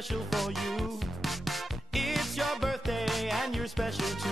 special for you. It's your birthday and you're special too.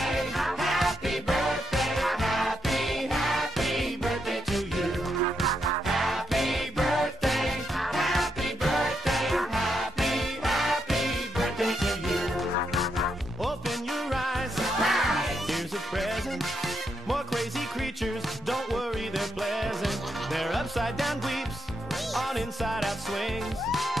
More crazy creatures, don't worry, they're pleasant. They're upside down weeps on inside out swings.